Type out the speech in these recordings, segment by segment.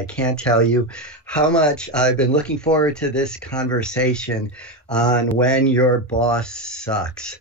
I can't tell you how much I've been looking forward to this conversation on when your boss sucks.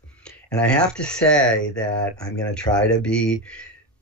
And I have to say that I'm going to try to be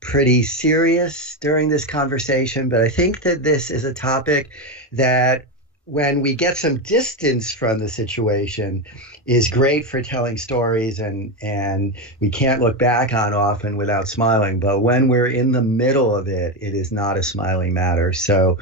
pretty serious during this conversation, but I think that this is a topic that when we get some distance from the situation is great for telling stories and and we can't look back on often without smiling. But when we're in the middle of it it is not a smiling matter. So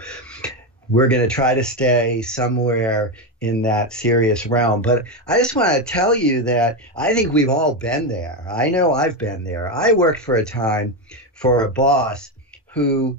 we're going to try to stay somewhere in that serious realm. But i just want to tell you that i think we've all been there. I know i've been there. I worked for a time for a boss who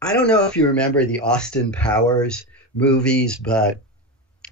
i don't know if you remember the austin powers movies, but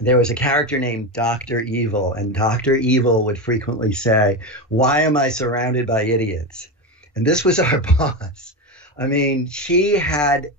there was a character named Dr. Evil, and Dr. Evil would frequently say, Why am I surrounded by idiots? And this was our boss. I mean, she had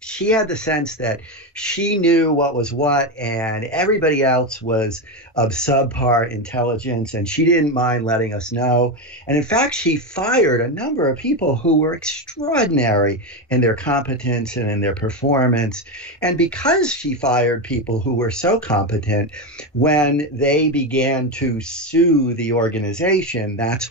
she had the sense that she knew what was what and everybody else was of subpar intelligence and she didn't mind letting us know. And in fact she fired a number of people who were extraordinary in their competence and in their performance. And because she fired people who were so competent when they began to sue the organization that's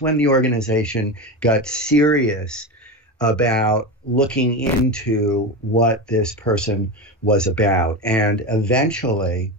when the organization got serious about looking into what this person was about. And eventually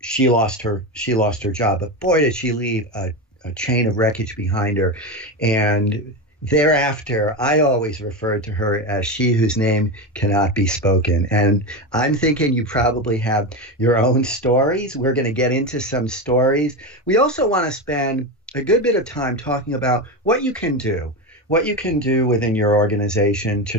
she lost her she lost her job. But boy did she leave a, a chain of wreckage behind her. And thereafter i always referred to her as she whose name cannot be spoken. And i'm thinking you probably have your own stories. We're going to get into some stories. We also want to spend a good bit of time talking about what you can do what you can do within your organization to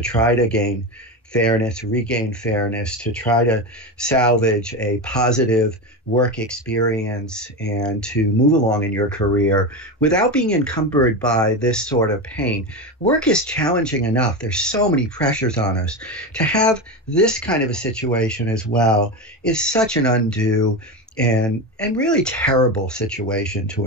try to gain fairness, regain fairness, to try to salvage a positive work experience and to move along in your career without being encumbered by this sort of pain. Work is challenging enough. There's so many pressures on us. To have this kind of a situation as well is such an undue and and really terrible situation to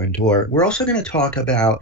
endure. We're also going to talk about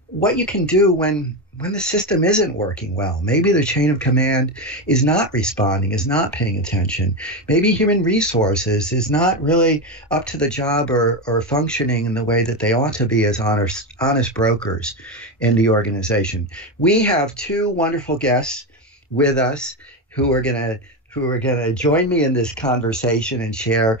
what you can do when when the system isn't working well. Maybe the chain of command is not responding, is not paying attention. Maybe human resources is not really up to the job or, or functioning in the way that they ought to be as honest, honest brokers in the organization. We have two wonderful guests with us who are going to who are going to join me in this conversation and share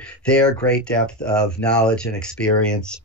their great depth of knowledge and experience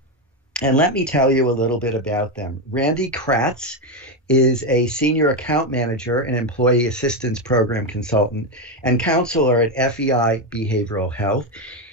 and let me tell you a little bit about them. Randy Kratz is a senior account manager and employee assistance program consultant and counselor at FEI Behavioral Health.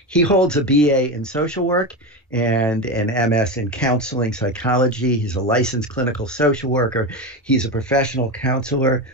He holds a BA in social work and an MS in counseling psychology. He's a licensed clinical social worker. He's a professional counselor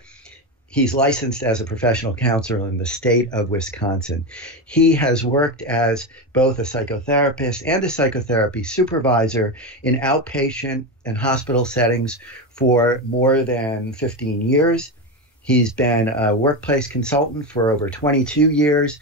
He's licensed as a professional counselor in the state of Wisconsin. He has worked as both a psychotherapist and a psychotherapy supervisor in outpatient and hospital settings for more than 15 years. He's been a workplace consultant for over 22 years.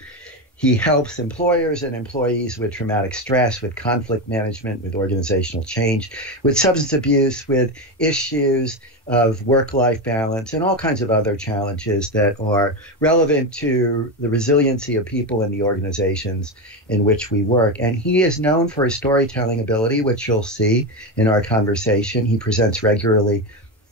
He helps employers and employees with traumatic stress, with conflict management, with organizational change, with substance abuse, with issues of work life balance, and all kinds of other challenges that are relevant to the resiliency of people in the organizations in which we work. And he is known for his storytelling ability, which you'll see in our conversation. He presents regularly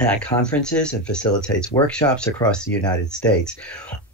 at conferences and facilitates workshops across the United States.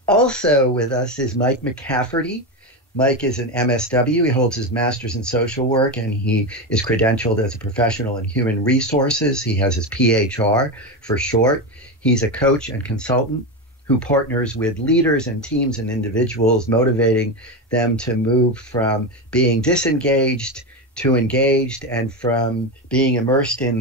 Also with us is Mike McCafferty. Mike is an MSW. He holds his master's in social work and he is credentialed as a professional in human resources. He has his PHR for short. He's a coach and consultant who partners with leaders and teams and individuals, motivating them to move from being disengaged to engaged and from being immersed in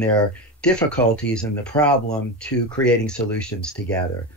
their difficulties and the problem to creating solutions together.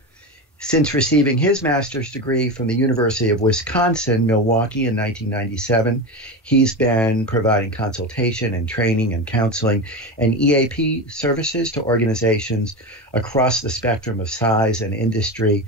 Since receiving his master's degree from the University of Wisconsin, Milwaukee in 1997, he's been providing consultation and training and counseling and EAP services to organizations across the spectrum of size and industry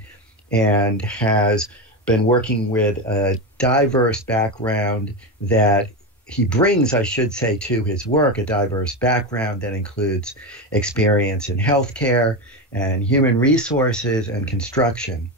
and has been working with a diverse background that he brings, I should say, to his work a diverse background that includes experience in healthcare and human resources and construction.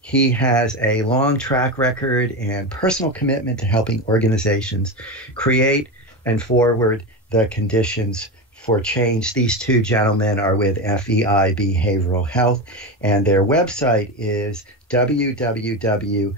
He has a long track record and personal commitment to helping organizations create and forward the conditions for change. These two gentlemen are with FEI Behavioral Health, and their website is www.feinet.com.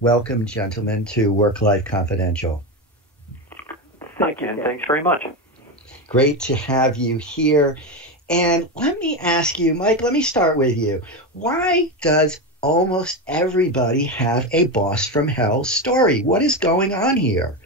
Welcome, gentlemen, to Work Life Confidential. Thank you, and thanks very much. Great to have you here. And let me ask you, Mike, let me start with you. Why does almost everybody have a boss from hell story? What is going on here?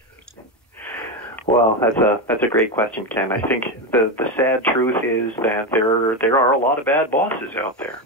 Well, that's a that's a great question, Ken. I think the the sad truth is that there there are a lot of bad bosses out there.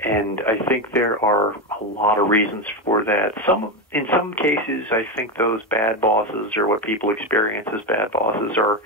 And I think there are a lot of reasons for that. Some in some cases I think those bad bosses or what people experience as bad bosses are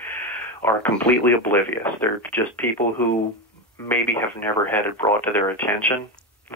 are completely oblivious. They're just people who maybe have never had it brought to their attention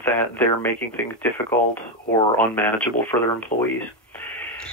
that they're making things difficult or unmanageable for their employees.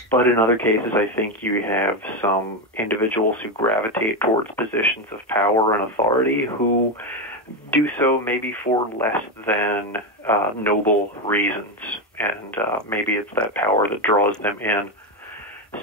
But in other cases, I think you have some individuals who gravitate towards positions of power and authority who do so maybe for less than uh, noble reasons, and uh, maybe it's that power that draws them in.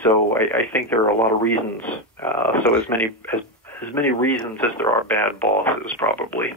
So I, I think there are a lot of reasons. Uh, so as many as as many reasons as there are bad bosses, probably.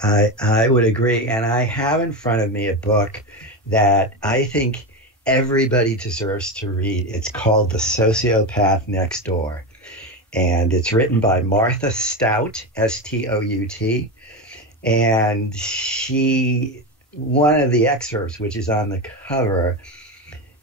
I I would agree, and I have in front of me a book that I think everybody deserves to read. It's called The Sociopath Next Door, and it's written by Martha Stout, S T O U T, and she one of the excerpts, which is on the cover,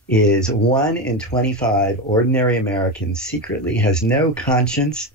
is one in 25 ordinary Americans secretly has no conscience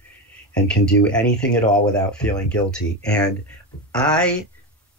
and can do anything at all without feeling guilty. And I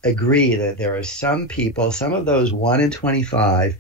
agree that there are some people, some of those one in 25,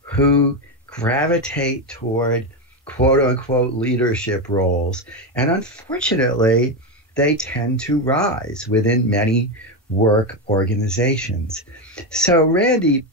who gravitate toward quote unquote leadership roles. And unfortunately, they tend to rise within many work organizations. So, Randy,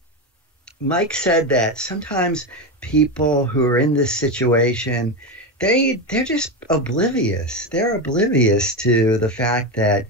Mike said that sometimes people who are in this situation, they they're just oblivious. They're oblivious to the fact that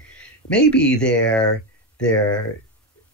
maybe they're they're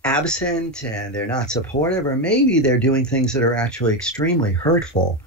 absent and they're not supportive, or maybe they're doing things that are actually extremely hurtful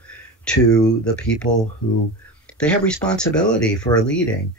to the people who they have responsibility for leading.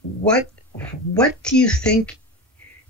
What what do you think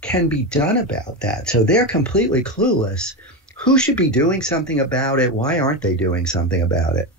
can be done about that? So they're completely clueless who should be doing something about it? Why aren't they doing something about it?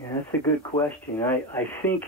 Yeah, that's a good question. I, I think,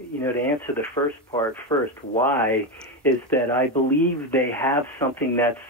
you know, to answer the first part first, why is that I believe they have something that's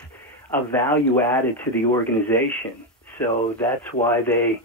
a value added to the organization. So that's why they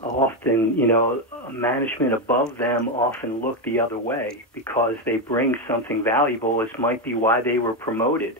often, you know, management above them often look the other way because they bring something valuable. This might be why they were promoted.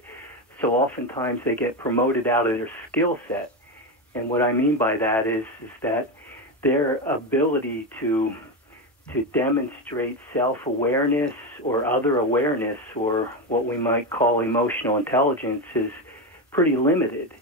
So oftentimes they get promoted out of their skill set. And what I mean by that is is that their ability to to demonstrate self-awareness or other awareness or what we might call emotional intelligence is pretty limited.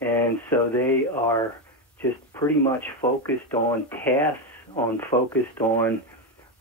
And so they are just pretty much focused on tasks, on focused on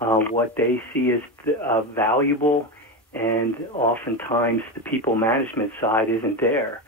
uh, what they see as uh, valuable and oftentimes the people management side isn't there.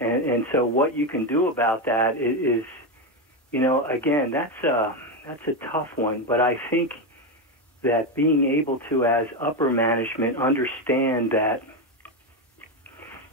And, and so what you can do about that is, you know, again, that's a, that's a tough one, but I think that being able to, as upper management, understand that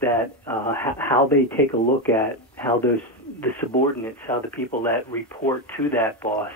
that uh, how they take a look at how those the subordinates, how the people that report to that boss,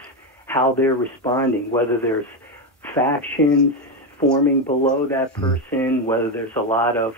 how they're responding, whether there's factions, forming below that hmm. person, whether there's a lot of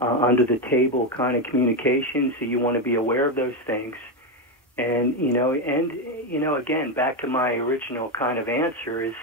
uh, under the table kind of communication. So you want to be aware of those things. And, you know, and, you know, again, back to my original kind of answer is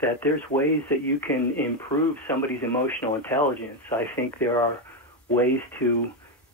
that there's ways that you can improve somebody's emotional intelligence. I think there are ways to,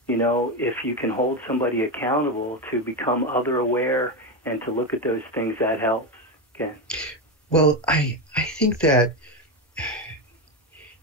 you know, if you can hold somebody accountable to become other aware and to look at those things, that helps. Okay. Well, I, I think that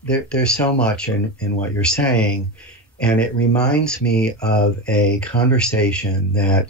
there, there's so much in, in what you're saying, and it reminds me of a conversation that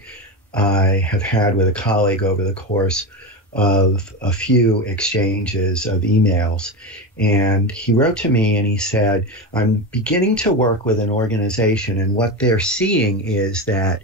I have had with a colleague over the course of a few exchanges of emails. And he wrote to me and he said, I'm beginning to work with an organization, and what they're seeing is that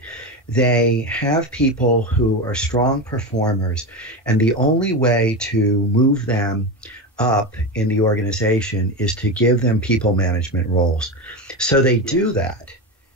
they have people who are strong performers, and the only way to move them up in the organization is to give them people management roles. So they do that.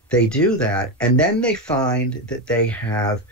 They do that, and then they find that they have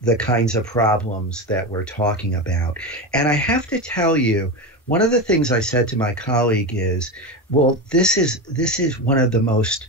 the kinds of problems that we're talking about. And I have to tell you, one of the things I said to my colleague is, well, this is this is one of the most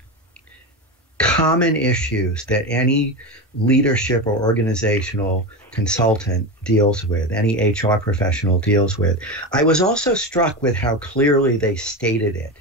common issues that any leadership or organizational consultant deals with, any HR professional deals with. I was also struck with how clearly they stated it,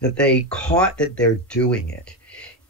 that they caught that they're doing it.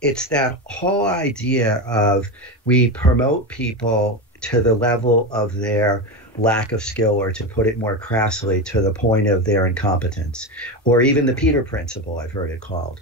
It's that whole idea of we promote people to the level of their lack of skill, or to put it more crassly, to the point of their incompetence, or even the Peter Principle, I've heard it called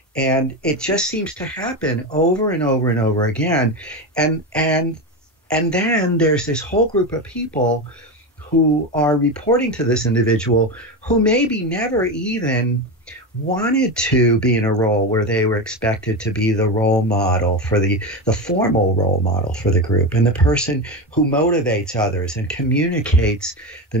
and it just seems to happen over and over and over again. And and and then there's this whole group of people who are reporting to this individual who maybe never even wanted to be in a role where they were expected to be the role model for the the formal role model for the group. And the person who motivates others and communicates the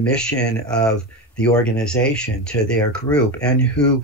mission of the organization to their group and who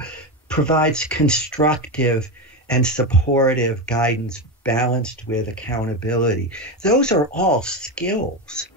provides constructive and supportive guidance balanced with accountability. Those are all skills.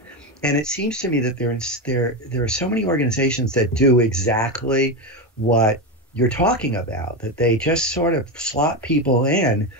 And it seems to me that there, there, there are so many organizations that do exactly what you're talking about, that they just sort of slot people in.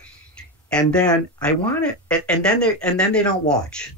And then I want to, and then they and then they don't watch.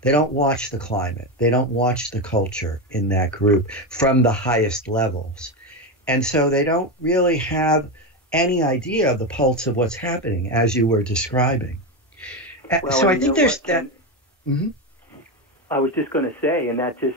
They don't watch the climate. They don't watch the culture in that group from the highest levels. And so they don't really have any idea of the pulse of what's happening as you were describing. Uh, well, so I think there's that. Mm-hmm. I was just going to say, and that just,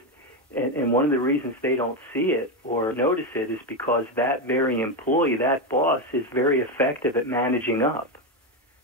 and, and one of the reasons they don't see it or notice it is because that very employee, that boss, is very effective at managing up.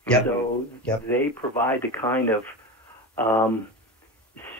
Yep. So yep. they provide the kind of um,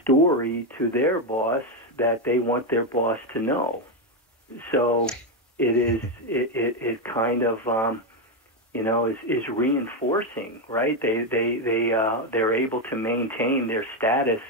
story to their boss that they want their boss to know. So it is it, it, it kind of um, you know is, is reinforcing right they they they uh, they're able to maintain their status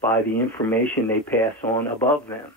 by the information they pass on above them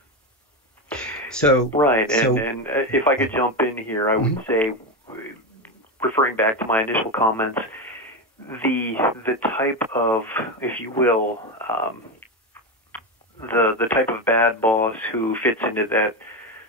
so right so, and, and uh, if I could jump in here I would mm-hmm. say referring back to my initial comments the the type of if you will um, the the type of bad boss who fits into that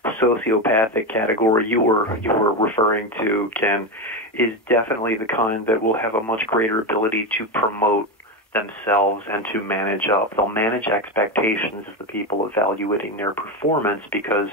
sociopathic category you were you were referring to, Ken, is definitely the kind that will have a much greater ability to promote themselves and to manage up. They'll manage expectations of the people evaluating their performance because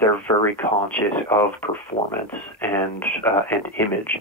they're very conscious of performance and uh, and image.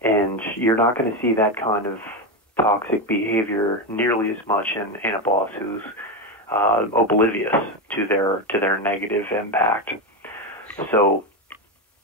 And you're not going to see that kind of toxic behavior nearly as much in, in a boss who's uh, oblivious to their to their negative impact. So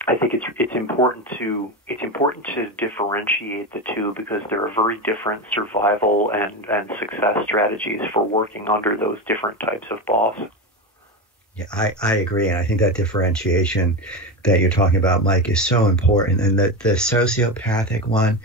I think it's it's important to it's important to differentiate the two because there are very different survival and, and success strategies for working under those different types of boss. Yeah, I, I agree. And I think that differentiation that you're talking about, Mike, is so important. And the, the sociopathic one,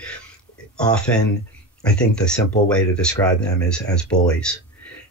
often I think the simple way to describe them is as bullies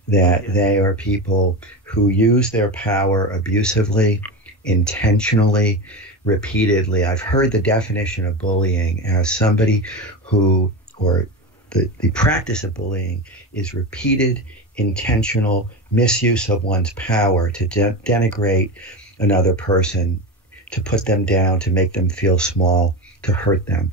that they are people who use their power abusively, intentionally, repeatedly. I've heard the definition of bullying as somebody who, or the, the practice of bullying is repeated, intentional misuse of one's power to de- denigrate another person, to put them down, to make them feel small, to hurt them.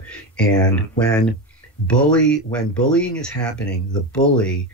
And mm-hmm. when bully when bullying is happening, the bully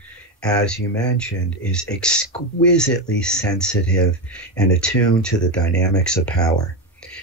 as you mentioned, is exquisitely sensitive and attuned to the dynamics of power.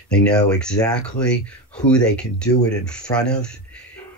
They know exactly who they can do it in front of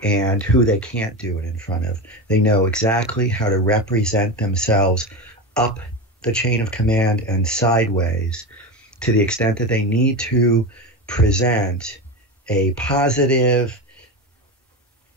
and who they can't do it in front of. They know exactly how to represent themselves up the chain of command and sideways to the extent that they need to present a positive,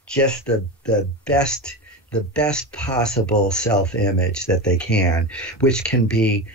just the, the best the best possible self image that they can, which can be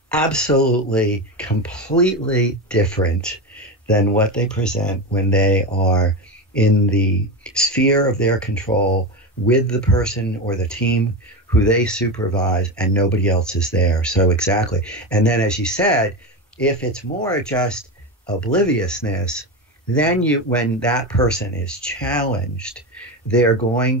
absolutely, completely different than what they present when they are in the sphere of their control with the person or the team who they supervise and nobody else is there. So, exactly. And then, as you said, if it's more just obliviousness, then you, when that person is challenged, they're going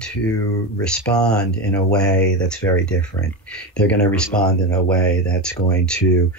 to respond in a way that's very different. They're going to mm-hmm. respond in a way that's going to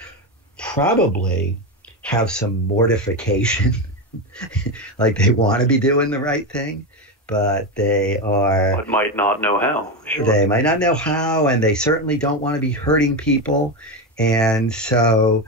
probably have some mortification, like they want to be doing the right thing, but they are. But might not know how. Sure. They might not know how, and they certainly don't want to be hurting people. And so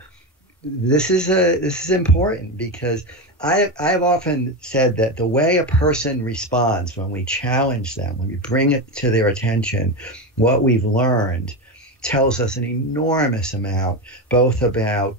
this is a this is important because I I've often said that the way a person responds when we challenge them, when we bring it to their attention, what we've learned tells us an enormous amount both about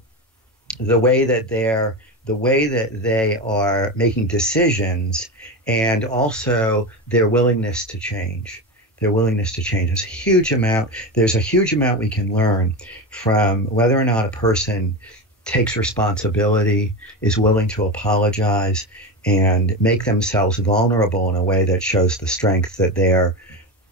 the way that they're the way that they are making decisions and also their willingness to change their willingness to change. There's a huge amount there's a huge amount we can learn from whether or not a person takes responsibility is willing to apologize and make themselves vulnerable in a way that shows the strength that they're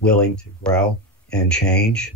willing to grow and change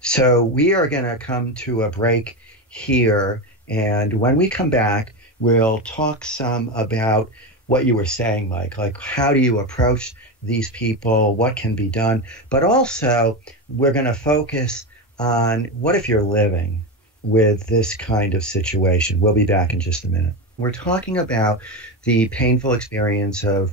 so we are going to come to a break here and when we come back, we'll talk some about what you were saying, Mike. Like, how do you approach these people? What can be done? But also, we're going to focus on what if you're living with this kind of situation. We'll be back in just a minute. We're talking about the painful experience of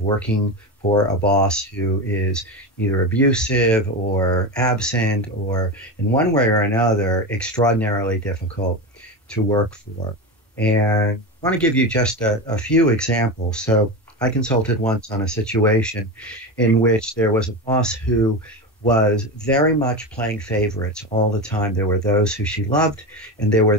working for a boss who is either abusive or absent or, in one way or another, extraordinarily difficult to work for. And I want to give you just a, a few examples. So I consulted once on a situation in which there was a boss who was very much playing favorites all the time. There were those who she loved, and there were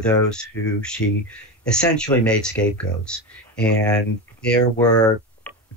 those who she essentially made scapegoats. And there were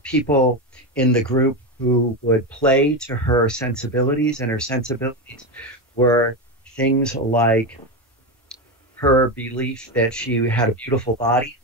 people in the group who would play to her sensibilities, and her sensibilities were things like her belief that she had a beautiful body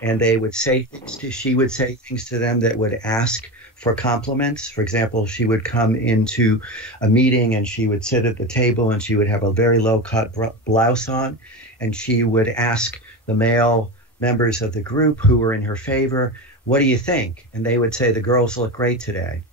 and they would say things to she would say things to them that would ask for compliments. For example she would come into a meeting and she would sit at the table and she would have a very low cut blouse on. And she would ask the male members of the group who were in her favor what do you think? And they would say the girls look great today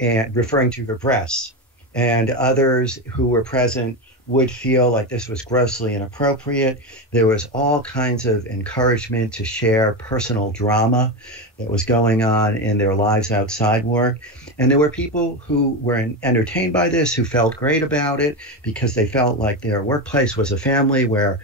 and referring to her breasts and others who were present would feel like this was grossly inappropriate. There was all kinds of encouragement to share personal drama that was going on in their lives outside work. And there were people who were entertained by this, who felt great about it because they felt like their workplace was a family where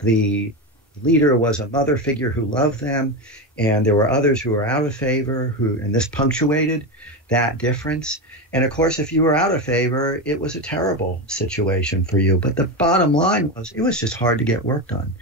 the leader was a mother figure who loved them. And there were others who were out of favor, who, and this punctuated that difference. And of course, if you were out of favor, it was a terrible situation for you. But the bottom line was it was just hard to get work done.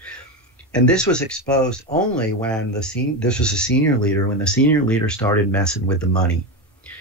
And this was exposed only when the sen- this was a senior leader when the senior leader started messing with the money,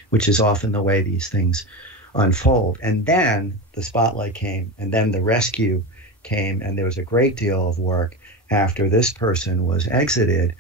which is often the way these things unfold. And then the spotlight came, and then the rescue came, and there was a great deal of work after this person was exited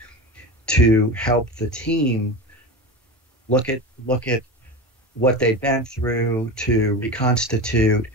to help the team look at look at what they'd been through to reconstitute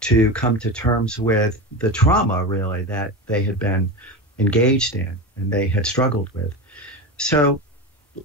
to come to terms with the trauma really that they had been engaged in and they had struggled with. So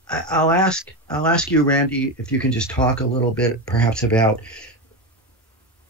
i'll ask i'll ask you randy if you can just talk a little bit perhaps about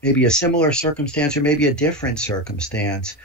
maybe a similar circumstance or maybe a different circumstance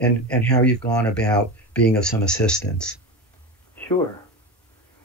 and and how you've gone about being of some assistance. Sure.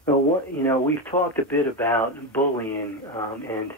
Well, what, you know, we've talked a bit about bullying, um, and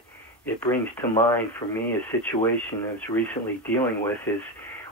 it brings to mind for me a situation I was recently dealing with is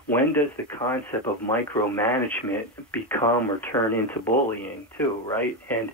when does the concept of micromanagement become or turn into bullying too, right? And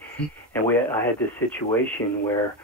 and we I had this situation where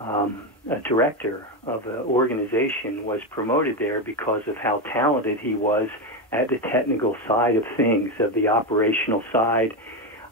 um, a director of an organization was promoted there because of how talented he was at the technical side of things, of the operational side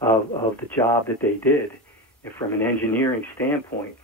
of, of the job that they did from an engineering standpoint.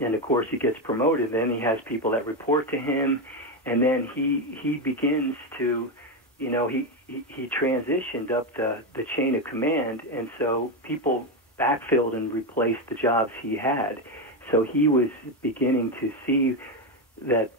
And of course, he gets promoted. Then he has people that report to him, and then he he begins to you know, he, he, he transitioned up the, the chain of command, and so people backfilled and replaced the jobs he had. So he was beginning to see that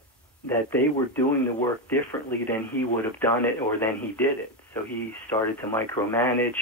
that they were doing the work differently than he would have done it or than he did it. So he started to micromanage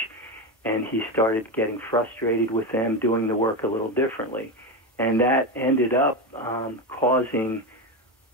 and he started getting frustrated with them doing the work a little differently. And that ended up um, causing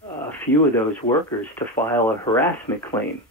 a few of those workers to file a harassment claim.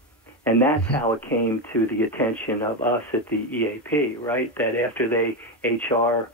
And that's mm-hmm. how it came to the attention of us at the EAP, right? That after they HR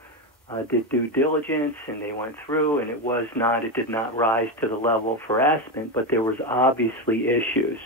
uh, did due diligence and they went through and it was not it did not rise to the level of harassment but there was obviously issues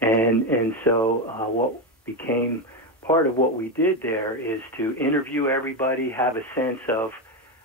and and so uh, what became part of what we did there is to interview everybody have a sense of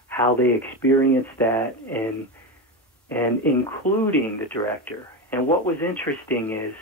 how they experienced that and and including the director and what was interesting is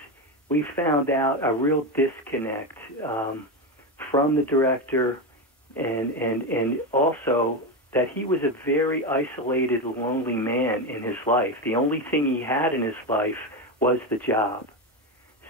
we found out a real disconnect um, from the director and and and also that he was a very isolated, lonely man in his life. The only thing he had in his life was the job.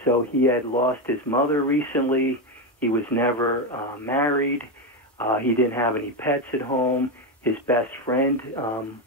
So he had lost his mother recently. He was never uh, married. Uh, he didn't have any pets at home. His best friend um,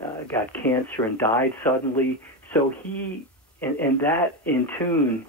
uh, got cancer and died suddenly. So he, and, and that in tune,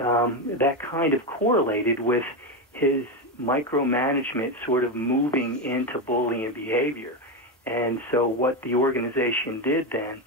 um, that kind of correlated with his micromanagement sort of moving into bullying behavior. And so what the organization did then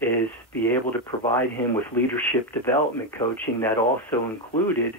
is be able to provide him with leadership development coaching that also included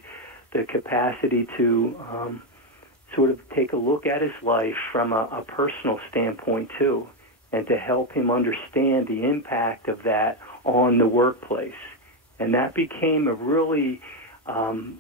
the capacity to um, sort of take a look at his life from a, a personal standpoint too, and to help him understand the impact of that on the workplace. And that became a really um,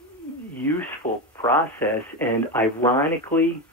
useful process. And ironically,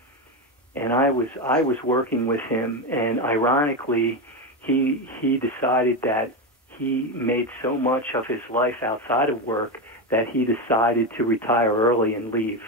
and I was I was working with him, and ironically, he he decided that he made so much of his life outside of work that he decided to retire early and leave.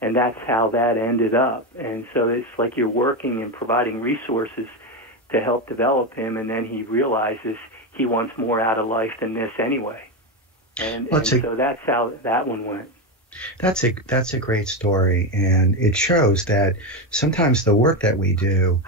And that's how that ended up. And so it's like you're working and providing resources to help develop him, and then he realizes he wants more out of life than this anyway. And, and so that's how that one went. That's a that's a great story, and it shows that sometimes the work that we do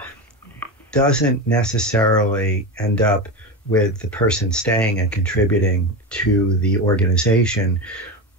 doesn't necessarily end up with the person staying and contributing to the organization,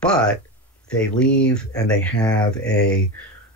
but they leave and they have a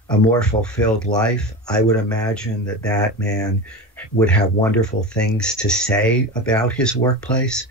a more fulfilled life. I would imagine that that man would have wonderful things to say about his workplace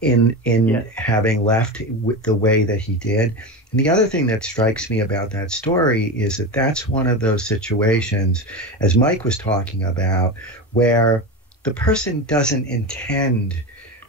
in in yes. having left with the way that he did. And the other thing that strikes me about that story is that that's one of those situations, as Mike was talking about, where the person doesn't intend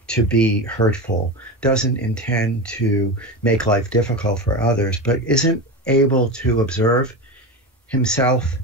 to be hurtful, doesn't intend to make life difficult for others, but isn't able to observe himself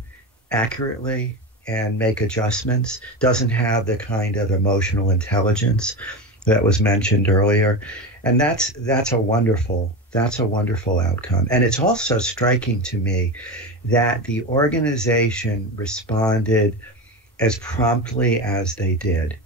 accurately and make adjustments, doesn't have the kind of emotional intelligence that was mentioned earlier. And that's that's a wonderful that's a wonderful outcome. And it's also striking to me that the organization responded as promptly as they did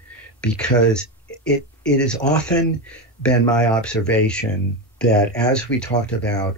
because it it has often been my observation that as we talked about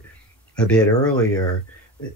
a bit earlier,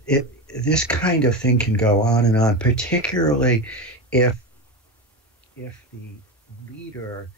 it this kind of thing can go on and on, particularly if if the leader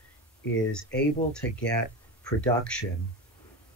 is able to get production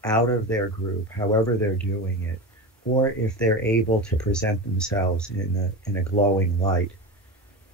out of their group, however they're doing it, or if they're able to present themselves in a, in a glowing light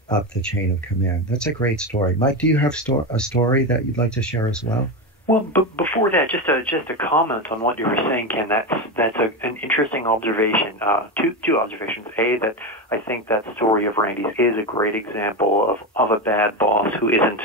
up the chain of command. That's a great story. Mike, do you have sto- a story that you'd like to share as well? Well, but before that, just a just a comment on what you were saying, Ken. That's that's a, an interesting observation. Uh, two two observations. A that I think that story of Randy's is a great example of of a bad boss who isn't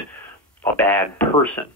a bad person.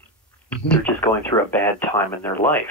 Mm-hmm. They're just going through a bad time in their life.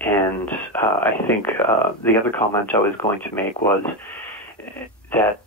And uh, I think uh, the other comment I was going to make was that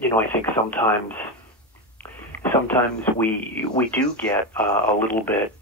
you know I think sometimes sometimes we we do get uh, a little bit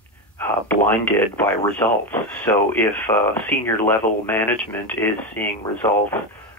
uh, blinded by results. So if uh, senior level management is seeing results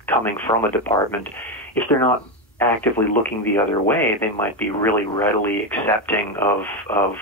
coming from a department, if they're not actively looking the other way, they might be really readily accepting of of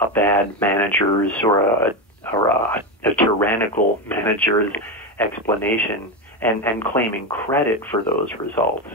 a bad manager's or a, or a, a tyrannical manager's explanation and, and claiming credit for those results.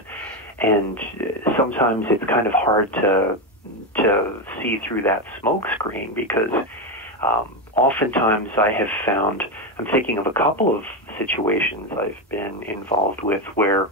And uh, sometimes it's kind of hard to to see through that smoke screen because um, oftentimes I have found I'm thinking of a couple of situations I've been involved with where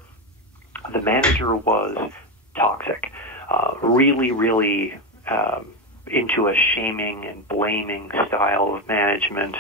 the manager was toxic, uh, really, really um, into a shaming and blaming style of management,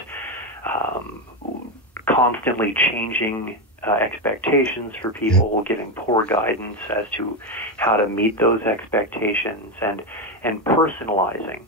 um, constantly changing uh, expectations for people, giving poor guidance as to how to meet those expectations, and and personalizing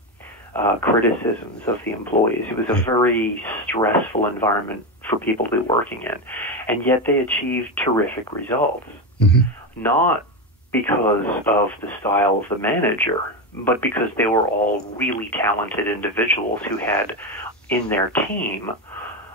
uh, criticisms of the employees. It was a very stressful environment for people to be working in, and yet they achieved terrific results. Mm-hmm. Not because of the style of the manager, but because they were all really talented individuals who had in their team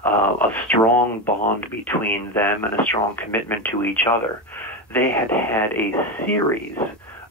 uh, a strong bond between them and a strong commitment to each other. They had had a series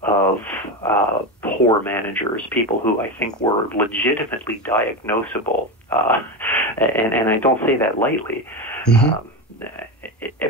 of uh, poor managers, people who I think were legitimately diagnosable, uh, and, and I don't say that lightly. Mm-hmm. Um,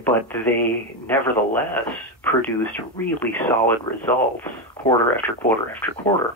but they nevertheless produced really solid results quarter after quarter after quarter.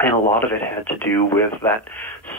And a lot of it had to do with that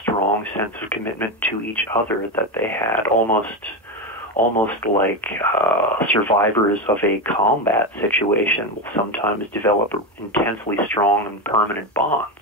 strong sense of commitment to each other that they had, almost almost like uh, survivors of a combat situation will sometimes develop intensely strong and permanent bonds.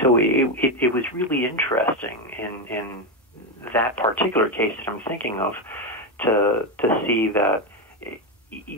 So it, it, it was really interesting in, in that particular case that I'm thinking of to to see that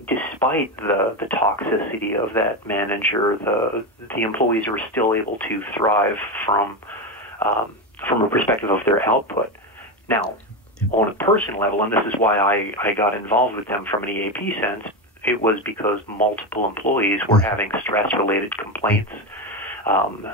despite the, the toxicity of that manager, the the employees were still able to thrive from um, from a perspective of their output. Now, on a personal level, and this is why I, I got involved with them from an EAP sense, it was because multiple employees were having stress related complaints, um,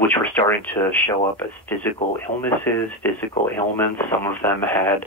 which were starting to show up as physical illnesses, physical ailments. Some of them had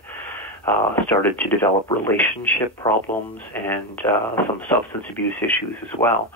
uh, started to develop relationship problems and uh, some substance abuse issues as well.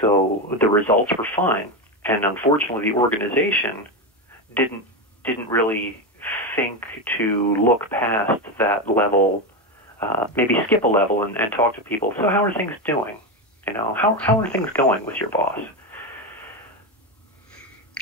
So the results were fine, and unfortunately, the organization didn't didn't really think to look past that level, uh, maybe skip a level and, and talk to people. So how are things doing? You know, how how are things going with your boss?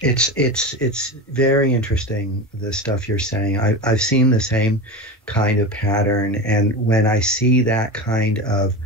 It's it's it's very interesting the stuff you're saying. I, I've seen the same kind of pattern, and when I see that kind of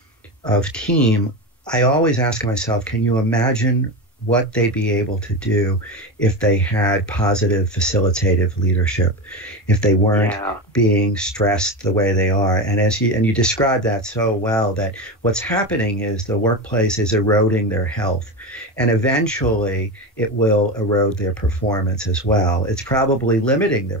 of team, I always ask myself, can you imagine what they'd be able to do if they had positive facilitative leadership, if they weren't yeah. being stressed the way they are. And as you and you describe that so well that what's happening is the workplace is eroding their health and eventually it will erode their performance as well. It's probably limiting their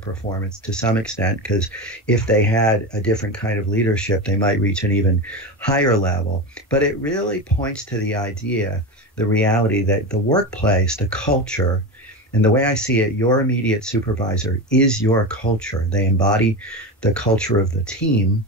performance to some extent because if they had a different kind of leadership, they might reach an even higher level. But it really points to the idea the reality that the workplace, the culture, and the way I see it, your immediate supervisor is your culture. They embody the culture of the team.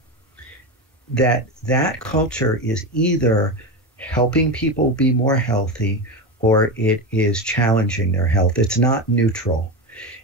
That that culture is either helping people be more healthy or it is challenging their health. It's not neutral.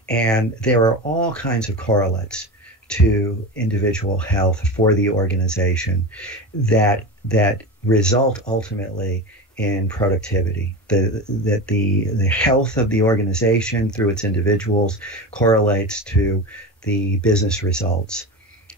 And there are all kinds of correlates to individual health for the organization that that result ultimately in productivity. The, that the, the health of the organization through its individuals correlates to the business results.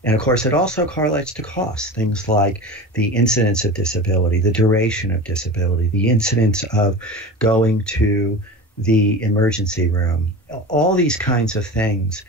And of course, it also correlates to costs, things like the incidence of disability, the duration of disability, the incidence of going to the emergency room. All these kinds of things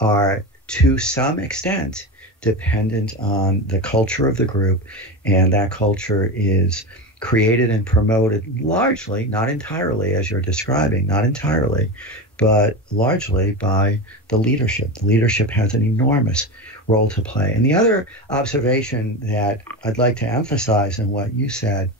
are to some extent dependent on the culture of the group, and that culture is created and promoted largely, not entirely as you're describing, not entirely, but largely by the leadership. The leadership has an enormous role to play. And the other observation that I'd like to emphasize in what you said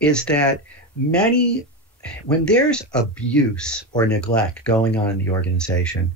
is that many, when there's abuse or neglect going on in the organization,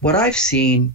what I've seen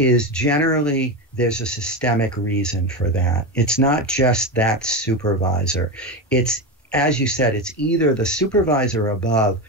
is generally there's a systemic reason for that. It's not just that supervisor. It's, as you said, it's either the supervisor above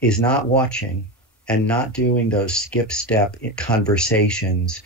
is not watching and not doing those skip step conversations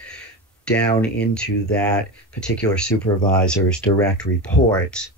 down into that particular supervisor's direct reports,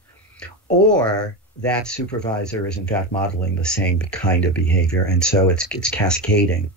or that supervisor is in fact modeling the same kind of behavior, and so it's it's cascading.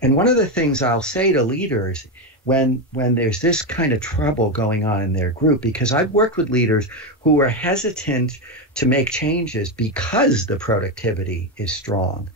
And one of the things I'll say to leaders when when there's this kind of trouble going on in their group, because I've worked with leaders who are hesitant to make changes because the productivity is strong.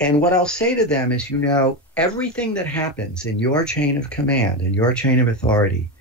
And what I'll say to them is, you know, everything that happens in your chain of command, in your chain of authority,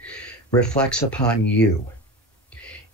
reflects upon you.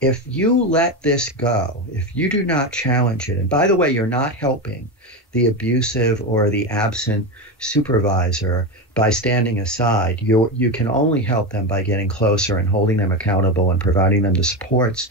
If you let this go, if you do not challenge it, and by the way, you're not helping the abusive or the absent supervisor by standing aside. You, you can only help them by getting closer and holding them accountable and providing them the supports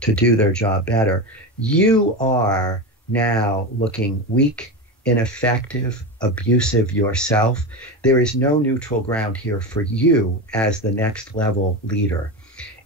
to do their job better. You are now looking weak ineffective, abusive yourself, there is no neutral ground here for you as the next level leader.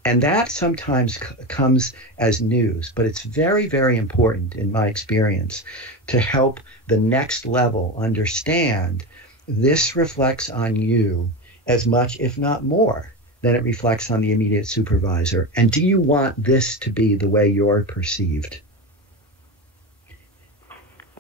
And that sometimes c- comes as news, but it's very, very important in my experience to help the next level understand this reflects on you as much, if not more, than it reflects on the immediate supervisor. And do you want this to be the way you're perceived?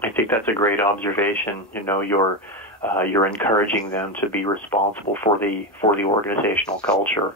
I think that's a great observation. You know, you're uh, you're encouraging them to be responsible for the for the organizational culture.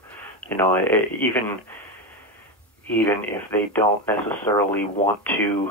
You know, even even if they don't necessarily want to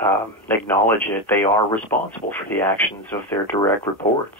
um, acknowledge it, they are responsible for the actions of their direct reports.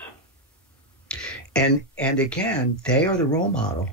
And and again, they are the role model.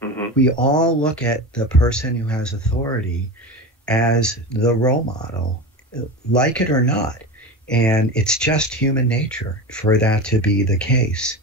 Mm-hmm. We all look at the person who has authority as the role model like it or not. And it's just human nature for that to be the case.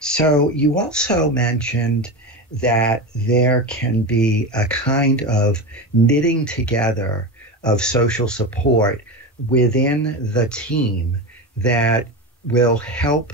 So you also mentioned that there can be a kind of knitting together of social support within the team that will help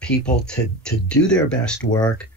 people to, to do their best work,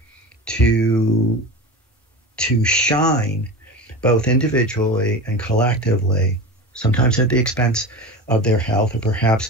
to, to shine both individually and collectively sometimes at the expense of their health, or perhaps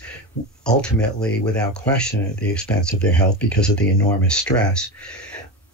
ultimately, without question, at the expense of their health because of the enormous stress.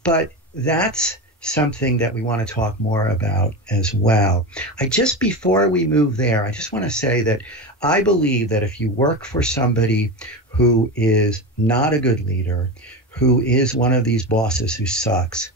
But that's something that we want to talk more about as well. I just before we move there, I just want to say that I believe that if you work for somebody who is not a good leader, who is one of these bosses who sucks,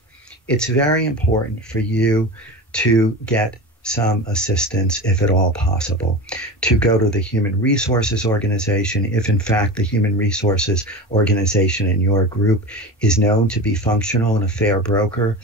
it's very important for you to get some assistance, if at all possible, to go to the Human Resources Organization if, in fact, the Human Resources Organization in your group is known to be functional and a fair broker,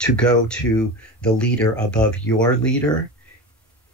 to go to the leader above your leader.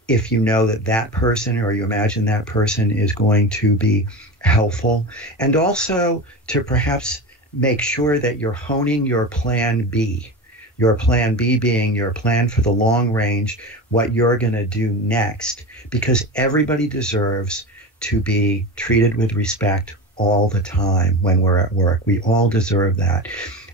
If you know that that person or you imagine that person is going to be helpful, and also to perhaps make sure that you're honing your plan B your plan B being your plan for the long range, what you're going to do next, because everybody deserves to be treated with respect all the time when we're at work. We all deserve that.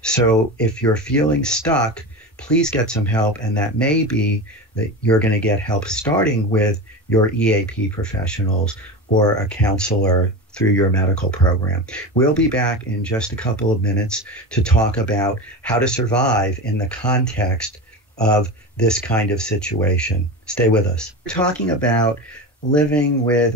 So if you're feeling stuck, please get some help. And that may be that you're going to get help starting with your EAP professionals or a counselor through your medical program. We'll be back in just a couple of minutes to talk about how to survive in the context of this kind of situation. Stay with us. We're talking about living with,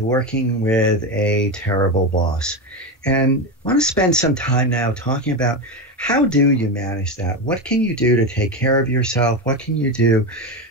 working with a terrible boss. And I want to spend some time now talking about how do you manage that? What can you do to take care of yourself? What can you do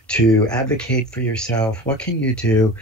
to advocate for yourself? What can you do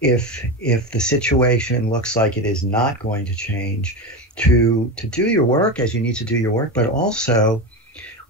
if if the situation looks like it is not going to change, to to do your work as you need to do your work, but also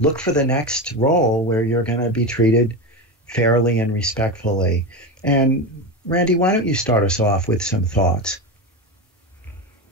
look for the next role where you're going to be treated fairly and respectfully. And Randy, why don't you start us off with some thoughts?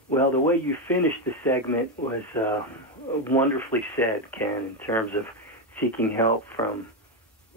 Well, the way you finished the segment was uh, wonderfully said, Ken, in terms of seeking help from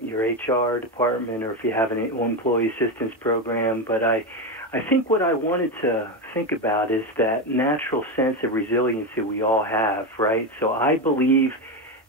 your HR department or if you have an employee assistance program. But I, I think what I wanted to think about is that natural sense of resiliency we all have, right? So I believe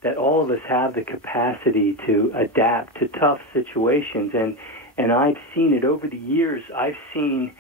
that all of us have the capacity to adapt to tough situations and and I've seen it over the years. I've seen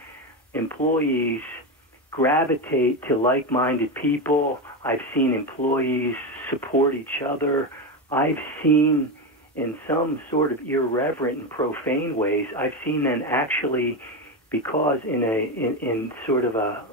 employees gravitate to like-minded people. I've seen employees support each other. I've seen in some sort of irreverent and profane ways, I've seen them actually because in a in, in sort of a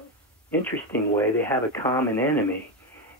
interesting way they have a common enemy.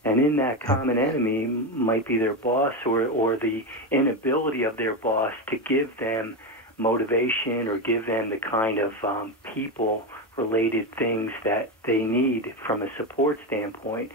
And in that common enemy might be their boss or or the inability of their boss to give them motivation or give them the kind of um, people related things that they need from a support standpoint.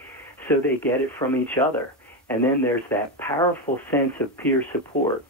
So they get it from each other and then there's that powerful sense of peer support.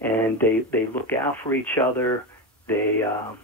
And they they look out for each other. They um,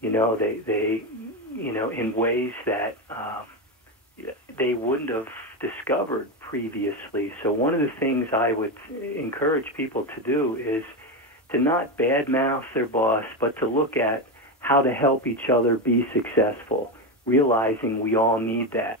you know they they you know in ways that um, they wouldn't have discovered previously. So one of the things I would encourage people to do is to not badmouth their boss but to look at how to help each other be successful realizing we all need that.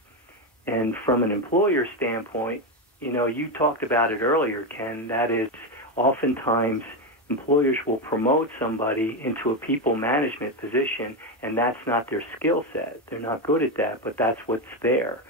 And from an employer standpoint you know, you talked about it earlier, Ken. That is, oftentimes employers will promote somebody into a people management position, and that's not their skill set. They're not good at that, but that's what's there.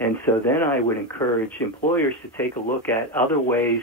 And so then I would encourage employers to take a look at other ways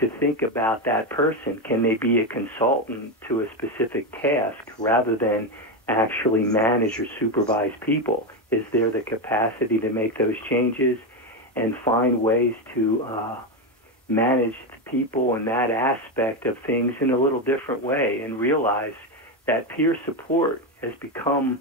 to think about that person. Can they be a consultant to a specific task rather than actually manage or supervise people? Is there the capacity to make those changes? And find ways to uh, manage people and that aspect of things in a little different way and realize that peer support has become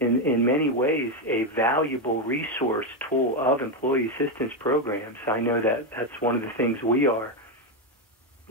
in, in many ways a valuable resource tool of employee assistance programs. I know that that's one of the things we are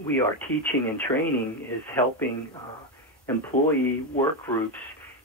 we are teaching and training is helping uh, employee work groups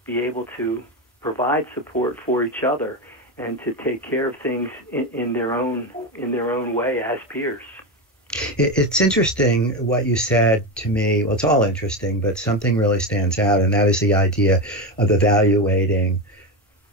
be able to provide support for each other and to take care of things in, in their own in their own way as peers. It's interesting what you said to me. Well, it's all interesting, but something really stands out, and that is the idea of evaluating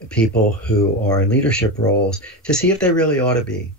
people who are in leadership roles to see if they really ought to be,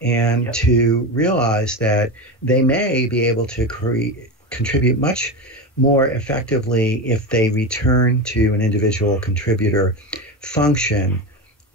and yep. to realize that they may be able to cre- contribute much more effectively if they return to an individual contributor function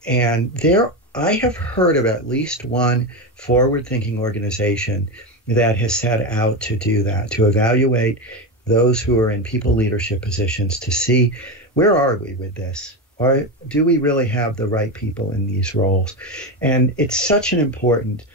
and there, I have heard of at least one forward thinking organization that has set out to do that, to evaluate those who are in people leadership positions to see where are we with this? Or do we really have the right people in these roles? And it's such an important,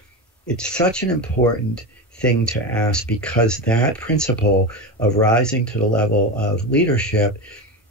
it's such an important thing to ask because that principle of rising to the level of leadership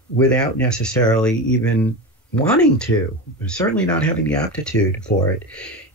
without necessarily even wanting to, certainly not having the aptitude for it,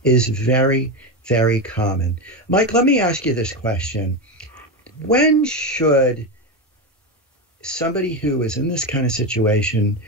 is very, very common. Mike, let me ask you this question. When should somebody who is in this kind of situation,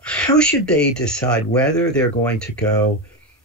how should they decide whether they're going to go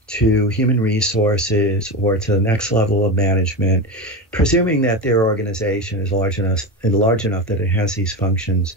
to human resources or to the next level of management, presuming that their organization is large enough and large enough that it has these functions?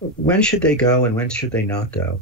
When should they go and when should they not go?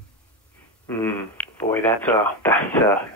Mm, boy, that's a that's a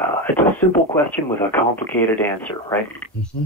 uh, it's a simple question with a complicated answer, right? Mm-hmm.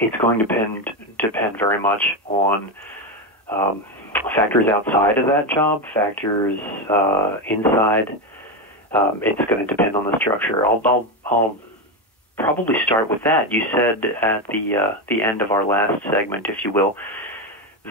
It's going to depend depend very much on um, factors outside of that job, factors uh, inside. Um, it's going to depend on the structure. I'll, I'll I'll probably start with that. You said at the uh, the end of our last segment, if you will,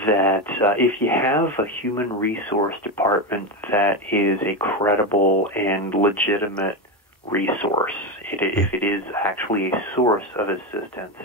that uh, if you have a human resource department that is a credible and legitimate resource, it, if it is actually a source of assistance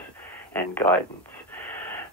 and guidance,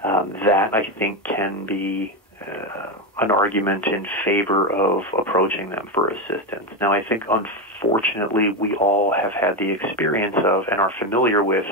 um, that I think can be uh, an argument in favor of approaching them for assistance. Now, I think unfortunately we all have had the experience of and are familiar with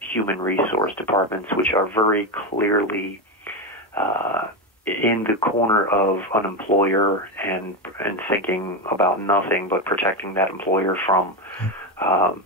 human resource departments, which are very clearly uh, in the corner of an employer and and thinking about nothing but protecting that employer from um,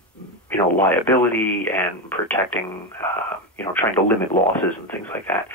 you know liability and protecting uh, you know trying to limit losses and things like that,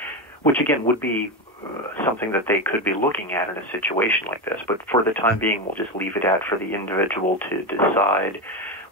which again would be uh, something that they could be looking at in a situation like this. But for the time being, we'll just leave it at for the individual to decide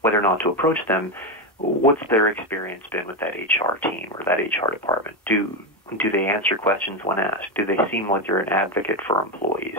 whether or not to approach them. What's their experience been with that HR team or that HR department? Do do they answer questions when asked? Do they seem like they're an advocate for employees?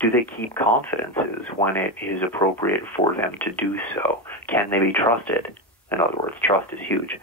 do they keep confidences when it is appropriate for them to do so? Can they be trusted? In other words, trust is huge.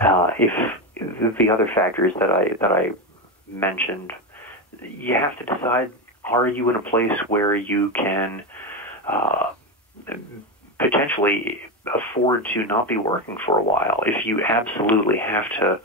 Uh, if the other factors that I that I mentioned, you have to decide: Are you in a place where you can uh, potentially afford to not be working for a while? If you absolutely have to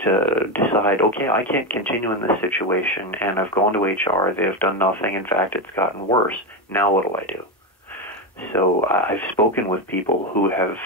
to decide, okay, I can't continue in this situation, and I've gone to HR, they've done nothing. In fact, it's gotten worse. Now, what do I do? So I've spoken with people who have,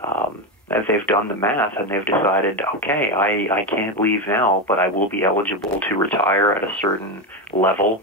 um, they've done the math and they've decided, okay, I, I can't leave now, but I will be eligible to retire at a certain level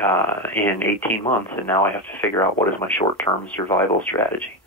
uh, in 18 months, and now I have to figure out what is my short-term survival strategy.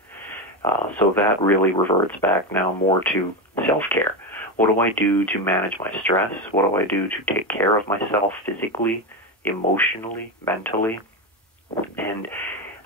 Uh, so that really reverts back now more to self-care what do I do to manage my stress? What do I do to take care of myself physically, emotionally, mentally? And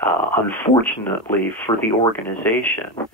uh, unfortunately for the organization,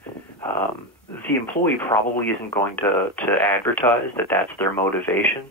um, the employee probably isn't going to, to advertise that that's their motivation.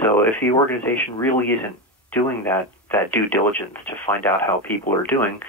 So if the organization really isn't doing that, that due diligence to find out how people are doing,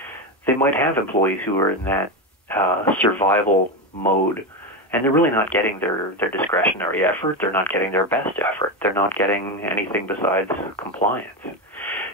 they might have employees who are in that uh, survival mode and they're really not getting their their discretionary effort. They're not getting their best effort. They're not getting anything besides compliance.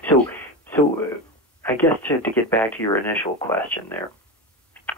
So, so uh, I guess to to get back to your initial question there,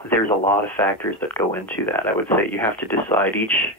there's a lot of factors that go into that. I would say you have to decide each.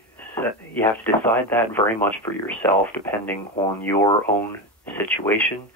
You have to decide that very much for yourself, depending on your own situation,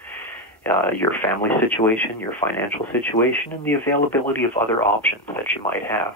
uh, your family situation, your financial situation, and the availability of other options that you might have.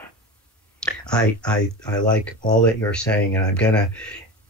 I, I, I like all that you're saying, and I'm going to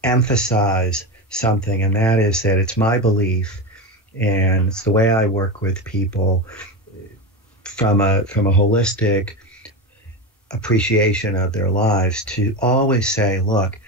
emphasize something, and that is that it's my belief, and it's the way I work with people from a from a holistic appreciation of their lives to always say, look,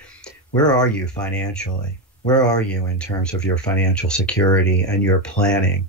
where are you financially? Where are you in terms of your financial security and your planning?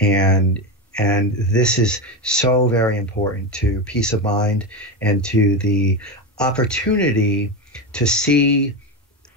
And and this is so very important to peace of mind and to the opportunity to see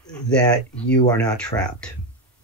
that you are not trapped,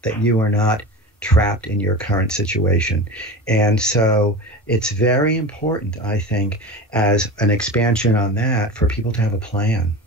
that you are not trapped in your current situation. And so it's very important, I think, as an expansion on that, for people to have a plan.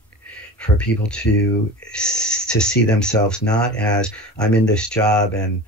For people to to see themselves not as I'm in this job and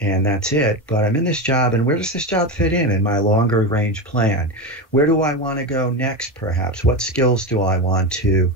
and that's it. But I'm in this job, and where does this job fit in in my longer range plan? Where do I want to go next, perhaps? What skills do I want to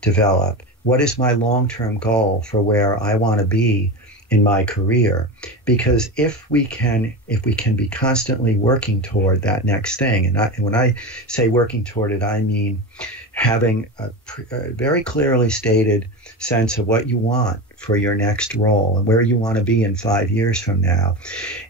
develop? What is my long term goal for where I want to be in my career? Because if we can, if we can be constantly working toward that next thing, and, I, and when I say working toward it, I mean having a, a very clearly stated sense of what you want for your next role and where you want to be in five years from now.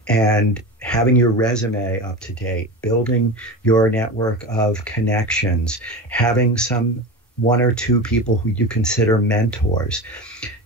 And having your resume up to date, building your network of connections, having some one or two people who you consider mentors,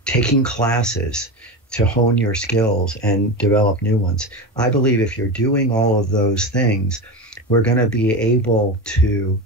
taking classes to hone your skills and develop new ones. I believe if you're doing all of those things, we're going to be able to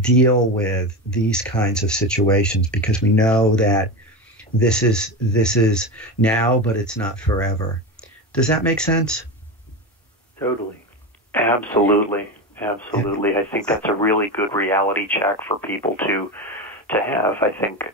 deal with these kinds of situations because we know that this is this is now but it's not forever. Does that make sense? Totally. Absolutely. Absolutely. I think that's a really good reality check for people to to have. I think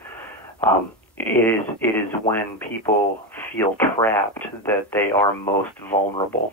um, it is it is when people feel trapped that they are most vulnerable.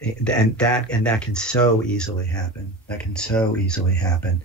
And that and that can so easily happen. That can so easily happen.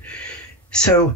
So,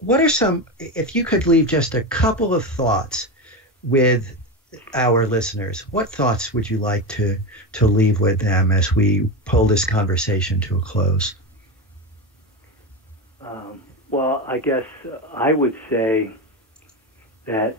what are some? If you could leave just a couple of thoughts with our listeners, what thoughts would you like to to leave with them as we pull this conversation to a close? Um, well, I guess I would say that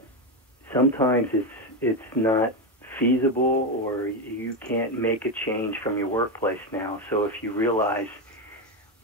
sometimes it's it's not feasible or you can't make a change from your workplace now. So if you realize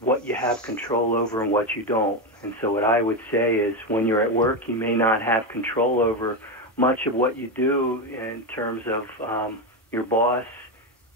what you have control over and what you don't. And so what I would say is when you're at work, you may not have control over much of what you do in terms of um, your boss.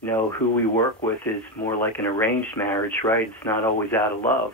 You know, who we work with is more like an arranged marriage, right? It's not always out of love,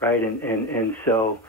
right? And, and, and so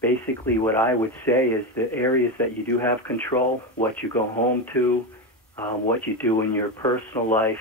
basically what I would say is the areas that you do have control, what you go home to, um, what you do in your personal life,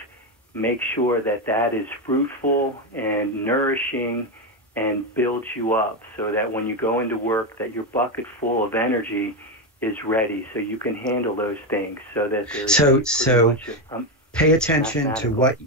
make sure that that is fruitful and nourishing and builds you up so that when you go into work that your bucket full of energy is ready so you can handle those things so that there's so so a, um, pay attention to what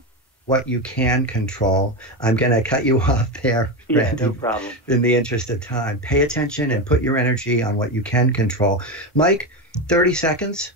what you can control. I'm going to cut you off there, yeah, Randy, no problem. in the interest of time. Pay attention and put your energy on what you can control. Mike, 30 seconds.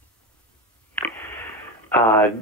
Uh,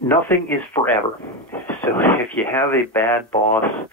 nothing is forever. So if you have a bad boss,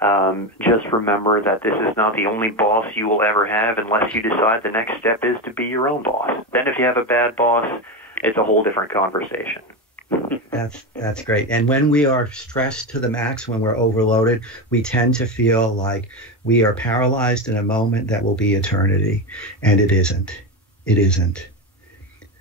um, just remember that this is not the only boss you will ever have unless you decide the next step is to be your own boss. Then if you have a bad boss, it's a whole different conversation. that's that's great. And when we are stressed to the max, when we're overloaded, we tend to feel like we are paralyzed in a moment that will be eternity, and it isn't. It isn't.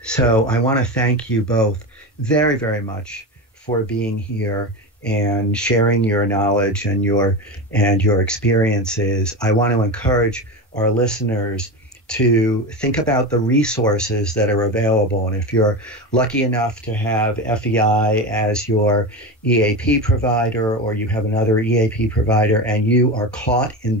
So I want to thank you both very very much for being here and sharing your knowledge and your and your experiences. I want to encourage our listeners to think about the resources that are available. And if you're lucky enough to have FEI as your EAP provider or you have another EAP provider and you are caught in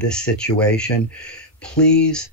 this situation, please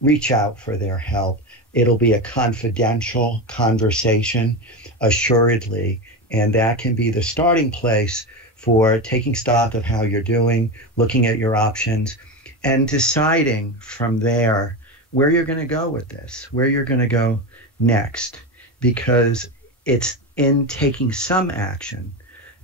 reach out for their help. It'll be a confidential conversation, assuredly, and that can be the starting place for taking stock of how you're doing, looking at your options and deciding from there where you're going to go with this, where you're going to go next, because it's in taking some action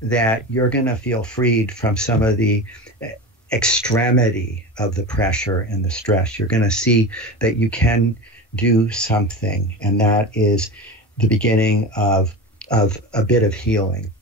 that you're going to feel freed from some of the eh, extremity of the pressure and the stress. You're going to see that you can do something, and that is the beginning of of a bit of healing.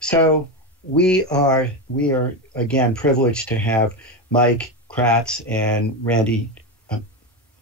So we are we are again privileged to have Mike Kratz and Randy. Um,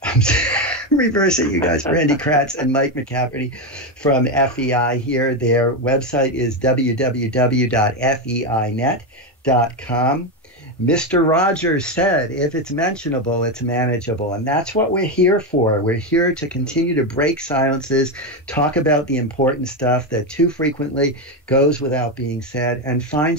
I'm reversing you guys. Randy Kratz and Mike McCafferty from FEI here. Their website is www.feinet.com. Mr. Rogers said, if it's mentionable, it's manageable. And that's what we're here for. We're here to continue to break silences, talk about the important stuff that too frequently goes without being said, and find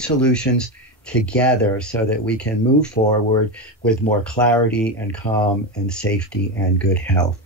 solutions together so that we can move forward with more clarity and calm and safety and good health.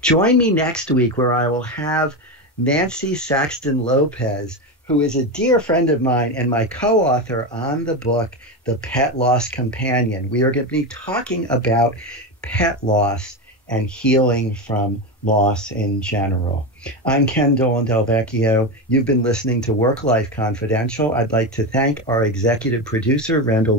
Join me next week where I will have Nancy Saxton Lopez, who is a dear friend of mine and my co author on the book, The Pet Loss Companion. We are going to be talking about pet loss and healing from loss in general. I'm Ken Dolan Del Vecchio. You've been listening to Work Life Confidential. I'd like to thank our executive producer, Randall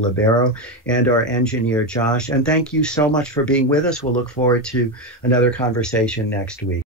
Libero, and our engineer, Josh. And thank you so much for being with us. We'll look forward to another conversation next week.